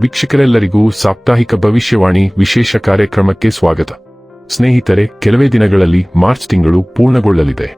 ವೀಕ್ಷಕರೆಲ್ಲರಿಗೂ ಸಾಪ್ತಾಹಿಕ ಭವಿಷ್ಯವಾಣಿ ವಿಶೇಷ ಕಾರ್ಯಕ್ರಮಕ್ಕೆ ಸ್ವಾಗತ. ಸ್ನೇಹಿತರೆ, ಕೆಲವೇ ದಿನಗಳಲ್ಲಿ ಮಾರ್ಚ್ ತಿಂಗಳು ಪೂರ್ಣಗೊಳ್ಳಲಿದೆ.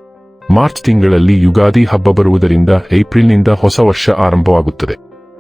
ಮಾರ್ಚ್ ತಿಂಗಳಲ್ಲಿ ಯುಗಾದಿ ಹಬ್ಬ ಬರುವುದರಿಂದ ಏಪ್ರಿಲ್ನಿಂದ ಹೊಸ ವರ್ಷ ಆರಂಭವಾಗುತ್ತದೆ.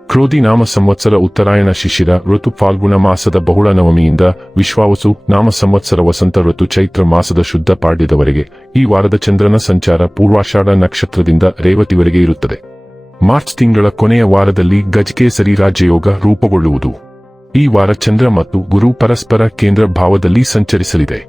ಕ್ರೋಧಿ ನಾಮ ಸಂವತ್ಸರ ಉತ್ತರಾಯಣ ಶಿಶಿರ ಋತು ಫಾಲ್ಗುಣ ಮಾಸದ ಬಹುಳ ನವಮಿಯಿಂದ ವಿಶ್ವಾವಸು ನಾಮ ಸಂವತ್ಸರ ವಸಂತ ಋತು ಚೈತ್ರ ಮಾಸದ ಶುದ್ಧ ಪಾಡ್ಯದವರೆಗೆ ಈ ವಾರದ ಚಂದ್ರನ ಸಂಚಾರ ಪೂರ್ವಾಷಾಢ ನಕ್ಷತ್ರದಿಂದ ರೇವತಿವರೆಗೆ ಇರುತ್ತದೆ. ಮಾರ್ಚ್ ತಿಂಗಳ ಕೊನೆಯ ವಾರದಲ್ಲಿ ಗಜಕೇಸರಿ ರಾಜಯೋಗ ರೂಪುಗೊಳ್ಳುವುದು. ಈ ವಾರ ಚಂದ್ರ ಮತ್ತು ಗುರು ಪರಸ್ಪರ ಕೇಂದ್ರ ಭಾವದಲ್ಲಿ ಸಂಚರಿಸಲಿದೆ.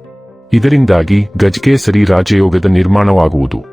ಇದರಿಂದಾಗಿ ಗಜಕೇಸರಿ ರಾಜಯೋಗದ ನಿರ್ಮಾಣವಾಗುವುದು.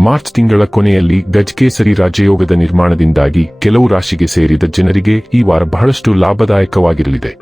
ಮಾರ್ಚ್ ತಿಂಗಳ ಕೊನೆಯಲ್ಲಿ ಗಜಕೇಸರಿ ರಾಜಯೋಗದ ನಿರ್ಮಾಣದಿಂದಾಗಿ ಕೆಲವು ರಾಶಿಗೆ ಸೇರಿದ ಜನರಿಗೆ ಈ ವಾರ ಬಹಳಷ್ಟು ಲಾಭದಾಯಕವಾಗಿರಲಿದೆ.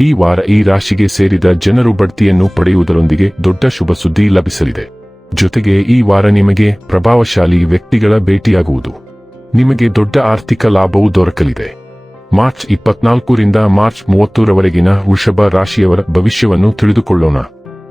ಈ ವಾರ ಈ ರಾಶಿಗೆ ಸೇರಿದ ಜನರು ಬಡ್ತಿಯನ್ನು ಪಡೆಯುವುದರೊಂದಿಗೆ ದೊಡ್ಡ ಶುಭ ಸುದ್ದಿ ಲಭಿಸಲಿದೆ. ಜೊತೆಗೆ ಈ ವಾರ ನಿಮಗೆ ಪ್ರಭಾವಶಾಲಿ ವ್ಯಕ್ತಿಗಳ ಭೇಟಿಯಾಗುವುದು. ನಿಮಗೆ ದೊಡ್ಡ ಆರ್ಥಿಕ ಲಾಭವೂ ದೊರಕಲಿದೆ. ಮಾರ್ಚ್ ಇಪ್ಪತ್ನಾಲ್ಕರಿಂದ ಮಾರ್ಚ್ ಮೂವತ್ತರವರೆಗಿನ ವೃಷಭ ರಾಶಿಯವರ ಭವಿಷ್ಯವನ್ನು ತಿಳಿದುಕೊಳ್ಳೋಣ.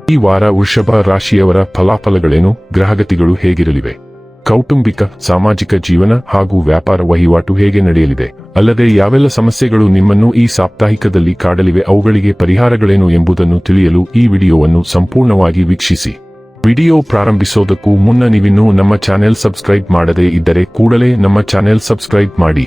ಈ ವಾರ ವೃಷಭ ರಾಶಿಯವರ ಫಲಾಫಲಗಳೇನು, ಗ್ರಹಗತಿಗಳು ಹೇಗಿರಲಿವೆ? ಕೌಟುಂಬಿಕ, ಸಾಮಾಜಿಕ ಜೀವನ ಹಾಗೂ ವ್ಯಾಪಾರ ವಹಿವಾಟು ಹೇಗೆ ನಡೆಯಲಿದೆ? ಅಲ್ಲದೆ ಯಾವೆಲ್ಲ ಸಮಸ್ಯೆಗಳು ನಿಮ್ಮನ್ನು ಈ ಸಾಪ್ತಾಹಿಕದಲ್ಲಿ ಕಾಡಲಿವೆ, ಅವುಗಳಿಗೆ ಪರಿಹಾರಗಳೇನು ಎಂಬುದನ್ನು ತಿಳಿಯಲು ಈ ವಿಡಿಯೋವನ್ನು ಸಂಪೂರ್ಣವಾಗಿ ವೀಕ್ಷಿಸಿ. ವಿಡಿಯೋ ಪ್ರಾರಂಭಿಸೋದಕ್ಕೂ ಮುನ್ನ ನೀವಿನ್ನೂ ನಮ್ಮ ಚಾನೆಲ್ ಸಬ್ಸ್ಕ್ರೈಬ್ ಮಾಡದೇ ಇದ್ದರೆ ಕೂಡಲೇ ನಮ್ಮ ಚಾನೆಲ್ ಸಬ್ಸ್ಕ್ರೈಬ್ ಮಾಡಿ.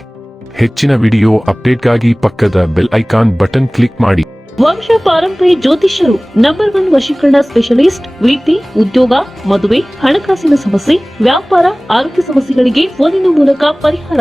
ಹೆಚ್ಚಿನ ವಿಡಿಯೋ ಅಪ್ಡೇಟ್ಗಾಗಿ ಪಕ್ಕದ ಬೆಲ್ ಐಕಾನ್ ಬಟನ್ ಕ್ಲಿಕ್ ಮಾಡಿ. ವಂಶ ಪಾರಂಪರಿ ಜ್ಯೋತಿಷ್ಯರು ನಂಬರ್ ಒನ್ ವಶೀಕರಣ ಸ್ಪೆಷಲಿಸ್ಟ್ ವೃತ್ತಿ ಉದ್ಯೋಗ ಮದುವೆ ಹಣಕಾಸಿನ ಸಮಸ್ಯೆ ವ್ಯಾಪಾರ ಆರೋಗ್ಯ ಸಮಸ್ಯೆಗಳಿಗೆ ಫೋನಿನ ಮೂಲಕ ಪರಿಹಾರ.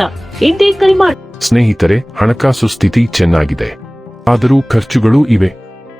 ಎಂದೇ ಕರೆ ಮಾಡಿ ಸ್ನೇಹಿತರೆ ಹಣಕಾಸು ಸ್ಥಿತಿ ಚೆನ್ನಾಗಿದೆ. ಆದರೂ ಖರ್ಚುಗಳು ಇವೆ.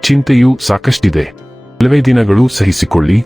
ಚಿಂತೆಯೂ ಸಾಕಷ್ಟಿದೆ. ಕೆಲವೇ ದಿನಗಳು ಸಹಿಸಿಕೊಳ್ಳಿ.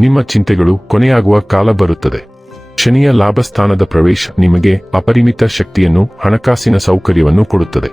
ನಿಮ್ಮ ಚಿಂತೆಗಳು ಕೊನೆಯಾಗುವ ಕಾಲ ಬರುತ್ತದೆ. ಶನಿಯ ಲಾಭಸ್ಥಾನದ ಪ್ರವೇಶ ನಿಮಗೆ ಅಪರಿಮಿತ ಶಕ್ತಿಯನ್ನು, ಹಣಕಾಸಿನ ಸೌಕರ್ಯವನ್ನು ಕೊಡುತ್ತದೆ.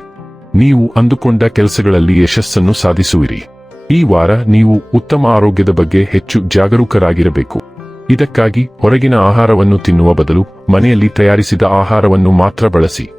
ನೀವು ಅಂದುಕೊಂಡ ಕೆಲಸಗಳಲ್ಲಿ ಯಶಸ್ಸನ್ನು ಸಾಧಿಸುವಿರಿ. ಈ ವಾರ ನೀವು ಉತ್ತಮ ಆರೋಗ್ಯದ ಬಗ್ಗೆ ಹೆಚ್ಚು ಜಾಗರೂಕರಾಗಿರಬೇಕು. ಇದಕ್ಕಾಗಿ ಹೊರಗಿನ ಆಹಾರವನ್ನು ತಿನ್ನುವ ಬದಲು ಮನೆಯಲ್ಲಿ ತಯಾರಿಸಿದ ಆಹಾರವನ್ನು ಮಾತ್ರ ಬಳಸಿ.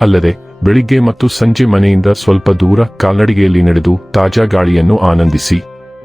ಅಲ್ಲದೆ, ಬೆಳಿಗ್ಗೆ ಮತ್ತು ಸಂಜೆ ಮನೆಯಿಂದ ಸ್ವಲ್ಪ ದೂರ ಕಾಲ್ನಡಿಗೆಯಲ್ಲಿ ನಡೆದು ತಾಜಾ ಗಾಳಿಯನ್ನು ಆನಂದಿಸಿ.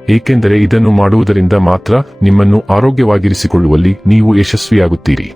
ಏಕೆಂದರೆ ಇದನ್ನು ಮಾಡುವುದರಿಂದ ಮಾತ್ರ ನಿಮ್ಮನ್ನು ಆರೋಗ್ಯವಾಗಿರಿಸಿಕೊಳ್ಳುವಲ್ಲಿ ನೀವು ಯಶಸ್ವಿಯಾಗುತ್ತೀರಿ.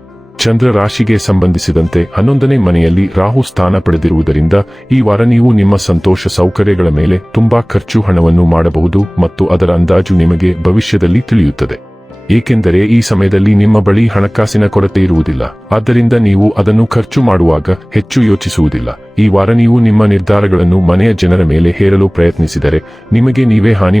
ಚಂದ್ರ ರಾಶಿಗೆ ಸಂಬಂಧಿಸಿದಂತೆ ಹನ್ನೊಂದನೇ ಮನೆಯಲ್ಲಿ ರಾಹು ಸ್ಥಾನ ಪಡೆದಿರುವುದರಿಂದ ಈ ವಾರ ನೀವು ನಿಮ್ಮ ಸಂತೋಷ ಸೌಕರ್ಯಗಳ ಮೇಲೆ ತುಂಬಾ ಖರ್ಚು ಹಣವನ್ನು ಮಾಡಬಹುದು ಮತ್ತು ಅದರ ಅಂದಾಜು ನಿಮಗೆ ಭವಿಷ್ಯದಲ್ಲಿ ತಿಳಿಯುತ್ತದೆ. ಏಕೆಂದರೆ ಈ ಸಮಯದಲ್ಲಿ ನಿಮ್ಮ ಬಳಿ ಹಣಕಾಸಿನ ಕೊರತೆ ಇರುವುದಿಲ್ಲ. ಆದ್ದರಿಂದ ನೀವು ಅದನ್ನು ಖರ್ಚು ಮಾಡುವಾಗ ಹೆಚ್ಚು ಯೋಚಿಸುವುದಿಲ್ಲ. ಈ ವಾರ ನೀವು ನಿಮ್ಮ ನಿರ್ಧಾರಗಳನ್ನು ಮನೆಯ ಜನರ ಮೇಲೆ ಹೇರಲು ಪ್ರಯತ್ನಿಸಿದರೆ ನಿಮಗೆ ನೀವೇ ಹಾನಿ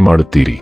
ಮಾಡುತ್ತೀರಿ.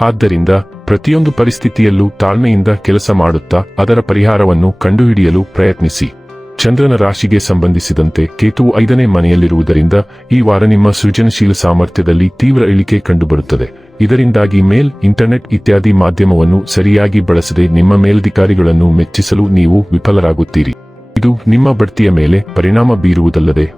ಆದ್ದರಿಂದ ಪ್ರತಿಯೊಂದು ಪರಿಸ್ಥಿತಿಯಲ್ಲೂ ತಾಳ್ಮೆಯಿಂದ ಕೆಲಸ ಮಾಡುತ್ತಾ ಅದರ ಪರಿಹಾರವನ್ನು ಕಂಡುಹಿಡಿಯಲು ಪ್ರಯತ್ನಿಸಿ. ಚಂದ್ರನ ರಾಶಿಗೆ ಸಂಬಂಧಿಸಿದಂತೆ ಕೇತುವು ಐದನೇ ಮನೆಯಲ್ಲಿರುವುದರಿಂದ ಈ ವಾರ ನಿಮ್ಮ ಸೃಜನಶೀಲ ಸಾಮರ್ಥ್ಯದಲ್ಲಿ ತೀವ್ರ ಇಳಿಕೆ ಕಂಡುಬರುತ್ತದೆ. ಇದರಿಂದಾಗಿ ಮೇಲ್, ಇಂಟರ್ನೆಟ್ ಇತ್ಯಾದಿ ಮಾಧ್ಯಮವನ್ನು ಸರಿಯಾಗಿ ಬಳಸದೆ ನಿಮ್ಮ ಮೇಲಧಿಕಾರಿಗಳನ್ನು ಮೆಚ್ಚಿಸಲು ನೀವು ವಿಫಲರಾಗುತ್ತೀರಿ. ಇದು ನಿಮ್ಮ ಬಡ್ತಿಯ ಮೇಲೆ ಪರಿಣಾಮ ಬೀರುವುದಲ್ಲದೆ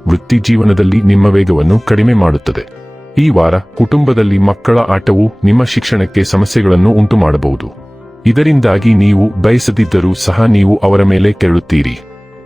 ವೃತ್ತಿ ಜೀವನದಲ್ಲಿ ನಿಮ್ಮ ವೇಗವನ್ನು ಕಡಿಮೆ ಮಾಡುತ್ತದೆ. ಈ ವಾರ ಕುಟುಂಬದಲ್ಲಿ ಮಕ್ಕಳ ಆಟವು ನಿಮ್ಮ ಶಿಕ್ಷಣಕ್ಕೆ ಸಮಸ್ಯೆಗಳನ್ನು ಉಂಟು ಮಾಡಬಹುದು ಇದರಿಂದಾಗಿ ನೀವು ಬಯಸದಿದ್ದರೂ ಸಹ ನೀವು ಅವರ ಮೇಲೆ ಕೆರಳುತ್ತೀರಿ.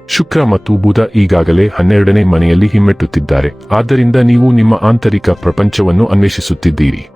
ಶುಕ್ರ ಮತ್ತು ಬುಧ ಈಗಾಗಲೇ ಹನ್ನೆರಡನೇ ಮನೆಯಲ್ಲಿ ಹಿಮ್ಮೆಟ್ಟುತ್ತಿದ್ದಾರೆ. ಆದ್ದರಿಂದ ನೀವು ನಿಮ್ಮ ಆಂತರಿಕ ಪ್ರಪಂಚವನ್ನು ಅನ್ವೇಷಿಸುತ್ತಿದ್ದೀರಿ.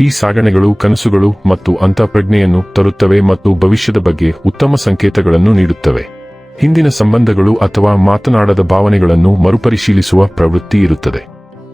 ಈ ಸಾಗಣೆಗಳು ಕನಸುಗಳು ಮತ್ತು ಅಂತಃಪ್ರಜ್ಞೆಯನ್ನು ತರುತ್ತವೆ ಮತ್ತು ಭವಿಷ್ಯದ ಬಗ್ಗೆ ಉತ್ತಮ ಸಂಕೇತಗಳನ್ನು ನೀಡುತ್ತವೆ. ಹಿಂದಿನ ಸಂಬಂಧಗಳು ಅಥವಾ ಮಾತನಾಡದ ಭಾವನೆಗಳನ್ನು ಮರುಪರಿಶೀಲಿಸುವ ಪ್ರವೃತ್ತಿ ಇರುತ್ತದೆ.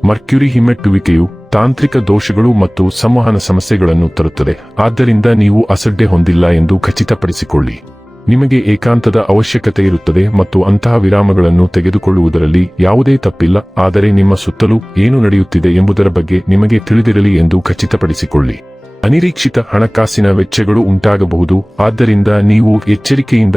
ಮರ್ಕ್ಯುರಿ ಹಿಮ್ಮೆಟ್ಟುವಿಕೆಯು ತಾಂತ್ರಿಕ ದೋಷಗಳು ಮತ್ತು ಸಂವಹನ ಸಮಸ್ಯೆಗಳನ್ನು ತರುತ್ತದೆ. ಆದ್ದರಿಂದ ನೀವು ಅಸಡ್ಡೆ ಹೊಂದಿಲ್ಲ ಎಂದು ಖಚಿತಪಡಿಸಿಕೊಳ್ಳಿ. ನಿಮಗೆ ಏಕಾಂತದ ಅವಶ್ಯಕತೆ ಇರುತ್ತದೆ ಮತ್ತು ಅಂತಹ ವಿರಾಮಗಳನ್ನು ತೆಗೆದುಕೊಳ್ಳುವುದರಲ್ಲಿ ಯಾವುದೇ ತಪ್ಪಿಲ್ಲ, ಆದರೆ ನಿಮ್ಮ ಸುತ್ತಲೂ ಏನು ನಡೆಯುತ್ತಿದೆ ಎಂಬುದರ ಬಗ್ಗೆ ನಿಮಗೆ ತಿಳಿದಿರಲಿ ಎಂದು ಖಚಿತಪಡಿಸಿಕೊಳ್ಳಿ. ಅನಿರೀಕ್ಷಿತ ಹಣಕಾಸಿನ ವೆಚ್ಚಗಳು ಉಂಟಾಗಬಹುದು, ಆದ್ದರಿಂದ ನೀವು ಎಚ್ಚರಿಕೆಯಿಂದ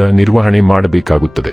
ನಿರ್ವಹಣೆ ಮಾಡಬೇಕಾಗುತ್ತದೆ.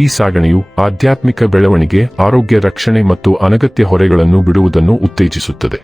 ಈ ಸಾಗಣೆಯು ಆಧ್ಯಾತ್ಮಿಕ ಬೆಳವಣಿಗೆ, ಆರೋಗ್ಯ ರಕ್ಷಣೆ ಮತ್ತು ಅನಗತ್ಯ ಹೊರೆಗಳನ್ನು ಬಿಡುವುದನ್ನು ಉತ್ತೇಜಿಸುತ್ತದೆ.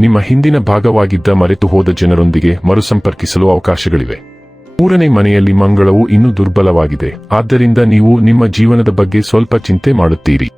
ನಿಮ್ಮ ಹಿಂದಿನ ಭಾಗವಾಗಿದ್ದ ಮರೆತು ಹೋದ ಜನರೊಂದಿಗೆ ಮರುಸಂಪರ್ಕಿಸಲು ಅವಕಾಶಗಳಿವೆ. ಮೂರನೇ ಮನೆಯಲ್ಲಿ ಮಂಗಳವು ಇನ್ನೂ ದುರ್ಬಲವಾಗಿದೆ. ಆದ್ದರಿಂದ ನೀವು ನಿಮ್ಮ ಜೀವನದ ಬಗ್ಗೆ ಸ್ವಲ್ಪ ಚಿಂತೆ ಮಾಡುತ್ತೀರಿ.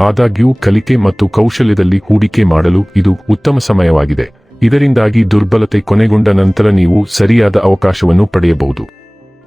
ಆದಾಗ್ಯೂ ಕಲಿಕೆ ಮತ್ತು ಕೌಶಲ್ಯದಲ್ಲಿ ಹೂಡಿಕೆ ಮಾಡಲು ಇದು ಉತ್ತಮ ಸಮಯವಾಗಿದೆ. ಇದರಿಂದಾಗಿ ದುರ್ಬಲತೆ ಕೊನೆಗೊಂಡ ನಂತರ ನೀವು ಸರಿಯಾದ ಅವಕಾಶವನ್ನು ಪಡೆಯಬಹುದು.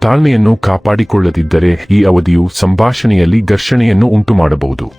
ತಾಳ್ಮೆಯನ್ನು ಕಾಪಾಡಿಕೊಳ್ಳದಿದ್ದರೆ ಈ ಅವಧಿಯು ಸಂಭಾಷಣೆಯಲ್ಲಿ ಘರ್ಷಣೆಯನ್ನು ಉಂಟುಮಾಡಬಹುದು.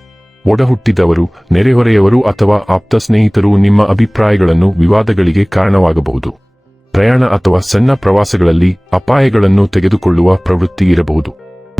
ಒಡಹುಟ್ಟಿದವರು, ನೆರೆಹೊರೆಯವರು ಅಥವಾ ಆಪ್ತ ಸ್ನೇಹಿತರು ನಿಮ್ಮ ಅಭಿಪ್ರಾಯಗಳನ್ನು ವಿವಾದಗಳಿಗೆ ಕಾರಣವಾಗಬಹುದು. ಪ್ರಯಾಣ ಅಥವಾ ಸಣ್ಣ ಪ್ರವಾಸಗಳಲ್ಲಿ ಅಪಾಯಗಳನ್ನು ತೆಗೆದುಕೊಳ್ಳುವ ಪ್ರವೃತ್ತಿ ಇರಬಹುದು.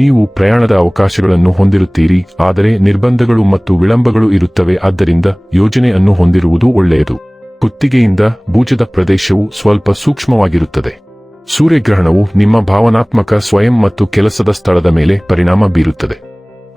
ನೀವು ಪ್ರಯಾಣದ ಅವಕಾಶಗಳನ್ನು ಹೊಂದಿರುತ್ತೀರಿ, ಆದರೆ ನಿರ್ಬಂಧಗಳು ಮತ್ತು ವಿಳಂಬಗಳು ಇರುತ್ತವೆ, ಆದ್ದರಿಂದ ಯೋಜನೆಯನ್ನು ಹೊಂದಿರುವುದು ಒಳ್ಳೆಯದು. ಕುತ್ತಿಗೆಯಿಂದ ಭೂಜದ ಪ್ರದೇಶವು ಸ್ವಲ್ಪ ಸೂಕ್ಷ್ಮವಾಗಿರುತ್ತದೆ. ಸೂರ್ಯಗ್ರಹಣವು ನಿಮ್ಮ ಭಾವನಾತ್ಮಕ ಸ್ವಯಂ ಮತ್ತು ಕೆಲಸದ ಸ್ಥಳದ ಮೇಲೆ ಪರಿಣಾಮ ಬೀರುತ್ತದೆ.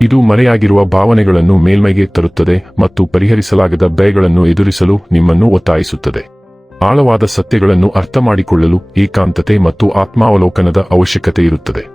ಇದು ಮರೆಯಾಗಿರುವ ಭಾವನೆಗಳನ್ನು ಮೇಲ್ಮೈಗೆ ತರುತ್ತದೆ ಮತ್ತು ಪರಿಹರಿಸಲಾಗದ ಭಯಗಳನ್ನು ಎದುರಿಸಲು ನಿಮ್ಮನ್ನು ಒತ್ತಾಯಿಸುತ್ತದೆ. ಆಳವಾದ ಸತ್ಯಗಳನ್ನು ಅರ್ಥಮಾಡಿಕೊಳ್ಳಲು ಏಕಾಂತತೆ ಮತ್ತು ಆತ್ಮಾವಲೋಕನದ ಅವಶ್ಯಕತೆ ಇರುತ್ತದೆ.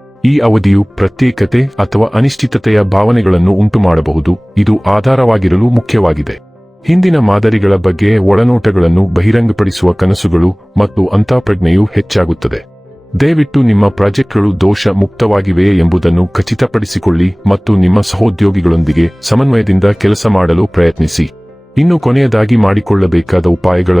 ಈ ಅವಧಿಯು ಪ್ರತ್ಯೇಕತೆ ಅಥವಾ ಅನಿಶ್ಚಿತತೆಯ ಭಾವನೆಗಳನ್ನು ಉಂಟುಮಾಡಬಹುದು. ಇದು ಆಧಾರವಾಗಿರಲು ಮುಖ್ಯವಾಗಿದೆ. ಹಿಂದಿನ ಮಾದರಿಗಳ ಬಗ್ಗೆ ಒಳನೋಟಗಳನ್ನು ಬಹಿರಂಗಪಡಿಸುವ ಕನಸುಗಳು ಮತ್ತು ಅಂತಃಪ್ರಜ್ಞೆಯು ಹೆಚ್ಚಾಗುತ್ತದೆ. ದಯವಿಟ್ಟು ನಿಮ್ಮ ಪ್ರಾಜೆಕ್ಟ್ಗಳು ದೋಷ ಮುಕ್ತವಾಗಿವೆಯೇ ಎಂಬುದನ್ನು ಖಚಿತಪಡಿಸಿಕೊಳ್ಳಿ ಮತ್ತು ನಿಮ್ಮ ಸಹೋದ್ಯೋಗಿಗಳೊಂದಿಗೆ ಸಮನ್ವಯದಿಂದ ಕೆಲಸ ಮಾಡಲು ಪ್ರಯತ್ನಿಸಿ. ಇನ್ನು ಕೊನೆಯದಾಗಿ ಮಾಡಿಕೊಳ್ಳಬೇಕಾದ ಉಪಾಯಗಳ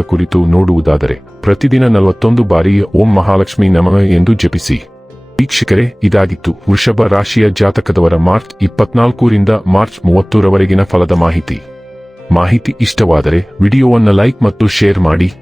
ಕುರಿತು ನೋಡುವುದಾದರೆ, ಪ್ರತಿದಿನ ನಲವತ್ತೊಂದು ಬಾರಿ ಓಂ ಮಹಾಲಕ್ಷ್ಮಿ ನಮಃ ಎಂದು ಜಪಿಸಿ. ವೀಕ್ಷಕರೇ, ಇದಾಗಿತ್ತು ವೃಷಭ ರಾಶಿಯ ಜಾತಕದವರ ಮಾರ್ಚ್ ಇಪ್ಪತ್ನಾಲ್ಕರಿಂದ ಮಾರ್ಚ್ ಮೂವತ್ತರವರೆಗಿನ ಫಲದ ಮಾಹಿತಿ. ಮಾಹಿತಿ ಇಷ್ಟವಾದರೆ ವಿಡಿಯೋವನ್ನು ಲೈಕ್ ಮತ್ತು ಶೇರ್ ಮಾಡಿ.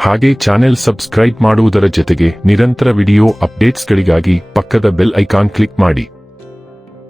ಹಾಗೆ ಚಾನೆಲ್ ಸಬ್ಸ್ಕ್ರೈಬ್ ಮಾಡುವುದರ ಜೊತೆಗೆ ನಿರಂತರ ವಿಡಿಯೋ ಅಪ್ಡೇಟ್ಸ್ಗಳಿಗಾಗಿ ಪಕ್ಕದ ಬೆಲ್ ಐಕಾನ್ ಕ್ಲಿಕ್ ಮಾಡಿ.